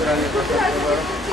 Gracias.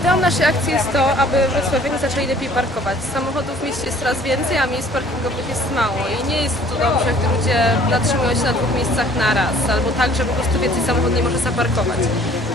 Ideą naszej akcji jest to, aby wrocławianie zaczęli lepiej parkować. Samochodów w mieście jest coraz więcej, a miejsc parkingowych jest mało i nie jest to dobrze, gdy ludzie zatrzymują się na dwóch miejscach naraz, albo tak, że po prostu więcej samochodów nie może zaparkować.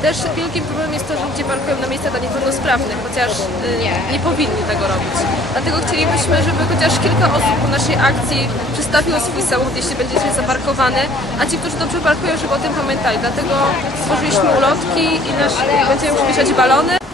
Też wielkim problemem jest to, że ludzie parkują na miejscach dla niepełnosprawnych, chociaż y, nie powinni tego robić. Dlatego chcielibyśmy, żeby chociaż kilka osób po naszej akcji przystawiło swój samochód, jeśli będzie gdzieś zaparkowany, a ci, którzy dobrze parkują, żeby o tym pamiętali. Dlatego stworzyliśmy ulotki i nasz, będziemy przywieszać balony.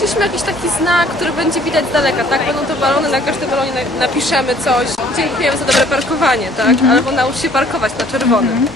Chcieliśmy jakiś taki znak, który będzie widać z daleka, tak? Będą to balony, na każdym balonie na- napiszemy coś. Dziękujemy za dobre parkowanie, tak? Albo naucz się parkować na czerwonym.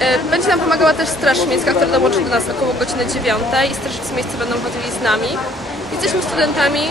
E, Będzie nam pomagała też Straż Miejska, która dołączy do nas około godziny 9 i strażnicy miejscy będą chodzili z nami. Jesteśmy studentami e,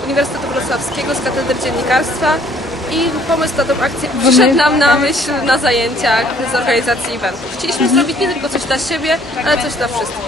z Uniwersytetu Wrocławskiego, z Katedry Dziennikarstwa i pomysł na tą akcję przyszedł nam na myśl na zajęciach z organizacji eventów. Chcieliśmy zrobić nie tylko coś dla siebie, ale coś dla wszystkich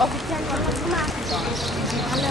oficjalna matematyka, ale...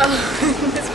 Oh,